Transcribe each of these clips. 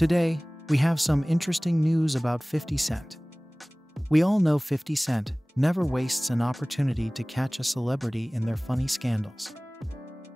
Today, we have some interesting news about 50 Cent. We all know 50 Cent never wastes an opportunity to catch a celebrity in their funny scandals.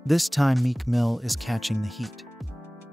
This time, Meek Mill is catching the heat.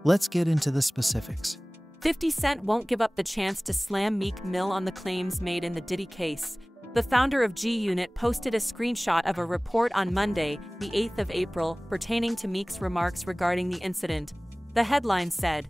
Let's get into the specifics. 50 Cent won't give up the chance to slam Meek Mill on the claims made in the Diddy case. The founder of G Unit posted a screenshot of a report on Monday, the 8th of April, pertaining to Meek's remarks regarding the incident. The headline said,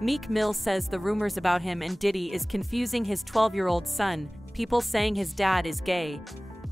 Meek Mill says the rumors about him and Diddy is confusing his 12-year-old son, people saying his dad is gay.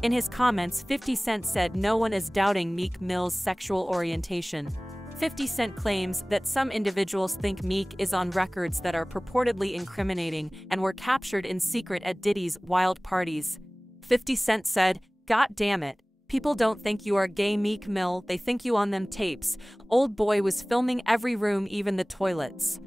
In his comments, 50 Cent said no one is doubting Meek Mill's sexual orientation. 50 Cent claims that some individuals think Meek is on records that are purportedly incriminating and were captured in secret at Diddy's wild parties. 50 Cent said, God damn it. People don't think you are gay Meek Mill, they think you on them tapes. Old boy was filming every room, even the toilets.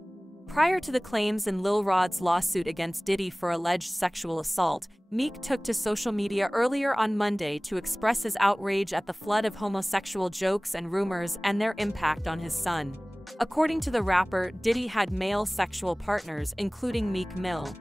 Prior to the claims in Lil Rod's lawsuit against Diddy for alleged sexual assault, Meek took to social media earlier on Monday to express his outrage at the flood of homosexual jokes and rumors and their impact on his son. According to the rapper, Diddy had male sexual partners, including Meek Mill.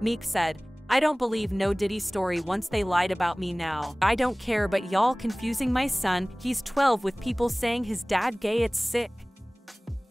Meek said, I don't believe no Diddy story once they lied about me now. I don't care but y'all confusing my son, he's 12 with people saying his dad gay it's sick.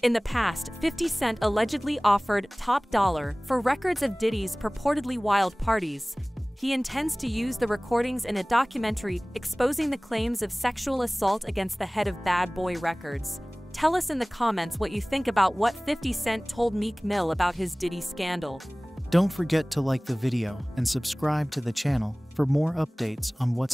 In the past, 50 Cent allegedly offered top dollar for records of Diddy's purportedly wild parties. He intends to use the recordings in a documentary exposing the claims of sexual assault against the head of Bad Boy Records. Tell us in the comments what you think about what 50 Cent told Meek Mill about his Diddy scandal. Don't forget to like the video and subscribe to the channel for more updates on what's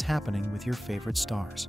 happening with your favorite stars.